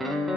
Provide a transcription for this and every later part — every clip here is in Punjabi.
thank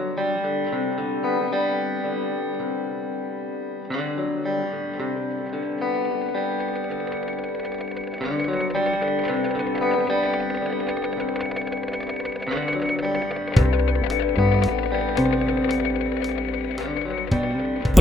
you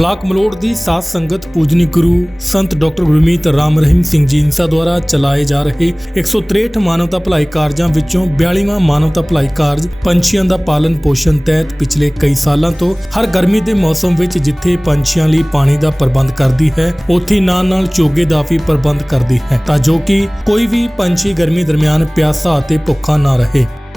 ਬਲਾਕ ਮਲੋੜ ਦੀ ਸਾਧ ਸੰਗਤ ਪੂਜਨੀ ਗੁਰੂ ਸੰਤ ਡਾਕਟਰ ਗੁਰਮੀਤ ਰਾਮ ਰਹੀਮ ਸਿੰਘ ਜੀ ਇੰਸਾ ਦੁਆਰਾ ਚਲਾਏ ਜਾ ਰਹੇ 163 ਮਾਨਵਤਾ ਭਲਾਈ ਕਾਰਜਾਂ ਵਿੱਚੋਂ 42ਵਾਂ ਮਾਨਵਤਾ ਭਲਾਈ ਕਾਰਜ ਪੰਛੀਆਂ ਦਾ ਪਾਲਣ ਪੋਸ਼ਣ ਤਹਿਤ ਪਿਛਲੇ ਕਈ ਸਾਲਾਂ ਤੋਂ ਹਰ ਗਰਮੀ ਦੇ ਮੌਸਮ ਵਿੱਚ ਜਿੱਥੇ ਪੰਛੀਆਂ ਲਈ ਪਾਣੀ ਦਾ ਪ੍ਰਬੰਧ ਕਰਦੀ ਹੈ, ਉੱਥੇ ਨਾਲ ਨਾਲ ਚੋਗੇ ਦਾ ਵੀ ਪ੍ਰਬੰਧ ਕਰਦੀ ਹੈ ਤਾਂ ਜੋ ਕਿ ਕੋਈ ਵੀ ਪੰਛੀ ਗਰਮੀ ਦਰਮਿਆਨ ਪਿਆਸਾ ਅਤੇ ਭੁੱਖਾ ਨਾ ਰਹੇ।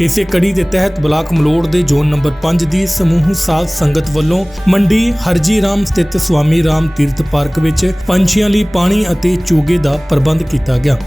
ਇਸੇ ਕੜੀ ਦੇ ਤਹਿਤ ਬਲਾਕ ਮਲੋੜ ਦੇ ਜ਼ੋਨ ਨੰਬਰ 5 ਦੀ ਸਮੂਹ ਸਾਧ ਸੰਗਤ ਵੱਲੋਂ ਮੰਡੀ ਹਰਜੀ ਰਾਮ ਸਥਿਤ ਸਵਾਮੀ ਰਾਮ ਤੀਰਥ ਪਾਰਕ ਵਿੱਚ ਪੰਛੀਆਂ ਲਈ ਪਾਣੀ ਅਤੇ ਚੂਗੇ ਦਾ ਪ੍ਰਬੰਧ ਕੀਤਾ ਗਿਆ।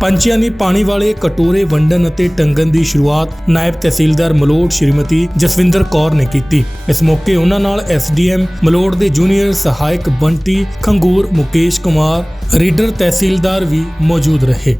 ਪੰਛੀਆਂ ਲਈ ਪਾਣੀ ਵਾਲੇ ਕਟੋਰੇ, ਵੰਡਣ ਅਤੇ ਟੰਗਣ ਦੀ ਸ਼ੁਰੂਆਤ ਨਾਇਬ ਤਹਿਸੀਲਦਾਰ ਮਲੋੜ ਸ਼੍ਰੀਮਤੀ ਜਸਵਿੰਦਰ ਕੌਰ ਨੇ ਕੀਤੀ। ਇਸ ਮੌਕੇ ਉਹਨਾਂ ਨਾਲ ਐਸਡੀਐਮ ਮਲੋੜ ਦੇ ਜੂਨੀਅਰ ਸਹਾਇਕ ਬੰਟੀ, ਖੰਗੂਰ ਮੁਕੇਸ਼ ਕੁਮਾਰ, ਰੀਡਰ ਤਹਿਸੀਲਦਾਰ ਵੀ ਮੌਜੂਦ ਰਹੇ।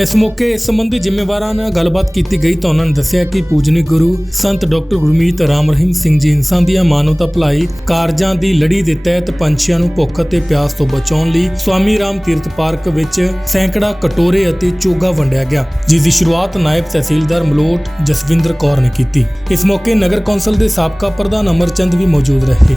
ਇਸ ਮੌਕੇ ਇਸ ਸੰਬੰਧੀ ਜ਼ਿੰਮੇਵਾਰਾਂ ਨਾਲ ਗੱਲਬਾਤ ਕੀਤੀ ਗਈ ਤਾਂ ਉਹਨਾਂ ਨੇ ਦੱਸਿਆ ਕਿ ਪੂਜਨੀ ਗੁਰੂ ਸੰਤ ਡਾਕਟਰ ਗੁਰਮੀਤ ਰਾਮ ਰਹੀਮ ਸਿੰਘ ਜੀ ਇਨਸਾਨ ਦੀਆਂ ਮਾਨਵਤਾ ਭਲਾਈ ਕਾਰਜਾਂ ਦੀ ਲੜੀ ਦੇ ਤਹਿਤ ਪੰਛੀਆਂ ਨੂੰ ਭੁੱਖ ਅਤੇ ਪਿਆਸ ਤੋਂ ਬਚਾਉਣ ਲਈ ਸਵਾਮੀ ਰਾਮ ਤੀਰਥ ਪਾਰਕ ਵਿੱਚ ਸੈਂਕੜਾ ਕਟੋਰੇ ਅਤੇ ਚੋਗਾ ਵੰਡਿਆ ਗਿਆ, ਜਿਸ ਦੀ ਸ਼ੁਰੂਆਤ ਨਾਇਬ ਤਹਿਸੀਲਦਾਰ ਮਲੋਟ ਜਸਵਿੰਦਰ ਕੌਰ ਨੇ ਕੀਤੀ। ਇਸ ਮੌਕੇ ਨਗਰ ਕੌਂਸਲ ਦੇ ਸਾਬਕਾ ਪ੍ਰਧਾਨ ਅਮਰਚੰਦ ਵੀ ਮੌਜੂਦ ਰਹੇ।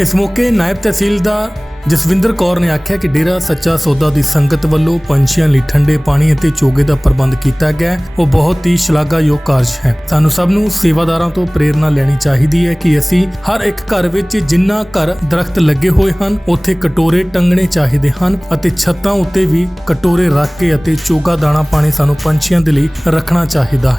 ਇਸ ਮੌਕੇ ਨਾਇਬ ਤਹਿਸੀਲਦਾਰ ਜਸਵਿੰਦਰ ਕੌਰ ਨੇ ਆਖਿਆ ਕਿ ਡੇਰਾ ਸੱਚਾ ਸੌਦਾ ਦੀ ਸੰਗਤ ਵੱਲੋਂ ਪੰਛੀਆਂ ਲਈ ਠੰਡੇ ਪਾਣੀ ਅਤੇ ਚੋਗੇ ਦਾ ਪ੍ਰਬੰਧ ਕੀਤਾ ਗਿਆ ਉਹ ਬਹੁਤ ਹੀ ਸ਼ਲਾਘਾਯੋਗ ਕਾਰਜ ਹੈ। ਸਾਨੂੰ ਸਭ ਨੂੰ ਸੇਵਾਦਾਰਾਂ ਤੋਂ ਪ੍ਰੇਰਣਾ ਲੈਣੀ ਚਾਹੀਦੀ ਹੈ ਕਿ ਅਸੀਂ ਹਰ ਇੱਕ ਘਰ ਵਿੱਚ ਜਿੰਨਾ ਘਰ ਦਰਖਤ ਲੱਗੇ ਹੋਏ ਹਨ, ਉੱਥੇ ਕਟੋਰੇ ਟੰਗਣੇ ਚਾਹੀਦੇ ਹਨ ਅਤੇ ਛੱਤਾਂ ਉੱਤੇ ਵੀ ਕਟੋਰੇ ਰੱਖ ਕੇ ਅਤੇ ਚੋਗਾ ਦਾਣਾ ਪਾਣੀ ਸਾਨੂੰ ਪੰਛੀਆਂ ਦੇ ਲਈ ਰੱਖਣਾ ਚਾਹੀਦਾ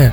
ਹੈ।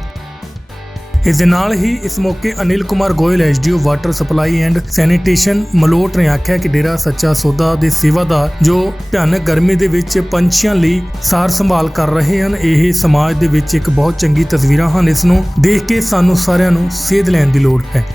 ਇਸ ਦੇ ਨਾਲ ਹੀ ਇਸ ਮੌਕੇ Anil Kumar Goyal SDO water supply and sanitation Malout ਨੇ ਆਖਿਆ ਕਿ ਡੇਰਾ ਸੱਚਾ ਸੌਦਾ ਦੇ ਸੇਵਾਦਾਰ ਜੋ ਭਿਆਨਕ ਗਰਮੀ ਦੇ ਵਿੱਚ ਪੰਛੀਆਂ ਲਈ ਸਾਰ ਸੰਭਾਲ ਕਰ ਰਹੇ ਹਨ, ਇਹ ਸਮਾਜ ਦੇ ਵਿੱਚ ਇੱਕ ਬਹੁਤ ਚੰਗੀ ਤਸਵੀਰਾਂ ਹਨ। ਇਸ ਨੂੰ ਦੇਖ ਕੇ ਸਾਨੂੰ ਸਾਰਿਆਂ ਨੂੰ ਸੇਧ ਲੈਣ ਦੀ ਲੋੜ ਹੈ।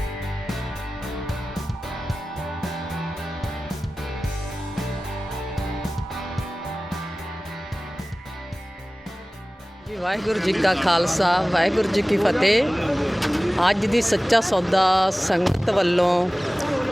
ਵਾਹਿਗੁਰੂ ਜੀ ਕਾ ਖਾਲਸਾ, ਵਾਹਿਗੁਰੂ ਜੀ ਕੀ ਫਤਿਹ। ਅੱਜ ਦੀ ਸੱਚਾ ਸੌਦਾ ਸੰਗਤ ਵੱਲੋਂ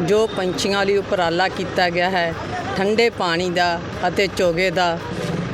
ਜੋ ਪੰਛੀਆਂ ਲਈ ਉਪਰਾਲਾ ਕੀਤਾ ਗਿਆ ਹੈ, ਠੰਡੇ ਪਾਣੀ ਦਾ ਅਤੇ ਚੋਗੇ ਦਾ,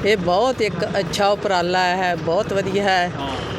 ਇਹ ਬਹੁਤ ਇੱਕ ਅੱਛਾ ਉਪਰਾਲਾ ਹੈ, ਬਹੁਤ ਵਧੀਆ ਹੈ।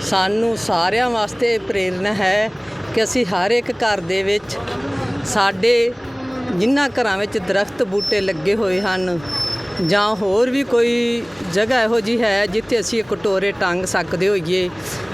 ਸਾਨੂੰ ਸਾਰਿਆਂ ਵਾਸਤੇ ਪ੍ਰੇਰਣਾ ਹੈ ਕਿ ਅਸੀਂ ਹਰ ਇੱਕ ਘਰ ਦੇ ਵਿੱਚ ਸਾਡੇ ਜਿਨ੍ਹਾਂ ਘਰਾਂ ਵਿੱਚ ਦਰਖਤ ਬੂਟੇ ਲੱਗੇ ਹੋਏ ਹਨ ਜਾਂ ਹੋਰ ਵੀ ਕੋਈ ਜਗ੍ਹਾ ਇਹੋ ਜੀ ਹੈ ਜਿੱਥੇ ਅਸੀਂ ਕਟੋਰੇ ਟੰਗ ਸਕਦੇ ਹੋਈਏ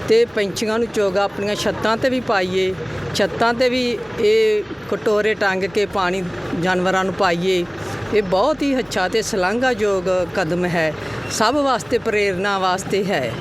ਤੇ ਪੰਛੀਆਂ ਨੂੰ ਚੋਗਾ ਆਪਣੀਆਂ ਛੱਤਾਂ ਤੇ ਵੀ ਪਾਈਏ, ਛੱਤਾਂ ਤੇ ਵੀ ਇਹ ਕਟੋਰੇ ਟੰਗ ਕੇ ਪਾਣੀ ਜਾਨਵਰਾਂ ਨੂੰ ਪਾਈਏ। ਇਹ ਬਹੁਤ ਹੀ ਅੱਛਾ ਤੇ ਸ਼ਲਾਘਾਯੋਗ ਕਦਮ ਹੈ, ਸਭ ਵਾਸਤੇ ਪ੍ਰੇਰਣਾ ਵਾਸਤੇ ਹੈ।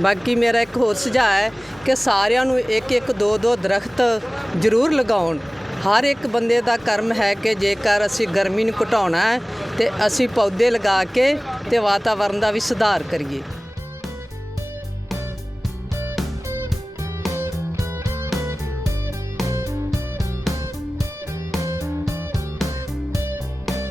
ਬਾਕੀ ਮੇਰਾ ਇੱਕ ਹੋਰ ਸੁਝਾਅ ਹੈ ਕਿ ਸਾਰਿਆਂ ਨੂੰ ਇੱਕ ਇੱਕ ਦੋ ਦੋ ਦਰਖਤ ਜ਼ਰੂਰ ਲਗਾਉਣ। ਹਰ ਇੱਕ ਬੰਦੇ ਦਾ ਕਰਮ ਹੈ ਕਿ ਜੇਕਰ ਅਸੀਂ ਗਰਮੀ ਨੂੰ ਘਟਾਉਣਾ ਹੈ ਤੇ ਅਸੀਂ ਪੌਦੇ ਲਗਾ ਕੇ ਤੇ ਵਾਤਾਵਰਨ ਦਾ ਵੀ ਸੁਧਾਰ ਕਰੀਏ।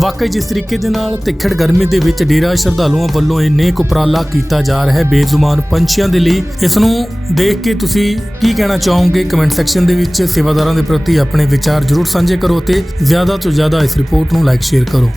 ਵਾਕਈ ਜਿਸ ਤਰੀਕੇ ਦੇ ਨਾਲ ਤਿੱਖੜ ਗਰਮੀ ਦੇ ਵਿੱਚ ਡੇਰਾ ਸ਼ਰਧਾਲੂਆਂ ਵੱਲੋਂ ਇਹ ਨੇਕ ਉਪਰਾਲਾ ਕੀਤਾ ਜਾ ਰਿਹਾ ਹੈ, ਬੇਜ਼ੁਬਾਨ ਪੰਛੀਆਂ ਦੇ ਲਈ, ਇਸ ਨੂੰ ਦੇਖ ਕੇ ਤੁਸੀਂ ਕੀ ਕਹਿਣਾ ਚਾਹੋਗੇ? ਕਮੈਂਟ ਸੈਕਸ਼ਨ ਦੇ ਵਿੱਚ ਸੇਵਾਦਾਰਾਂ ਦੇ ਪ੍ਰਤੀ ਆਪਣੇ ਵਿਚਾਰ ਜਰੂਰ ਸਾਂਝੇ ਕਰੋ ਤੇ ਜ਼ਿਆਦਾ ਤੋਂ ਜ਼ਿਆਦਾ ਇਸ ਰਿਪੋਰਟ ਨੂੰ ਲਾਈਕ ਸ਼ੇਅਰ ਕਰੋ।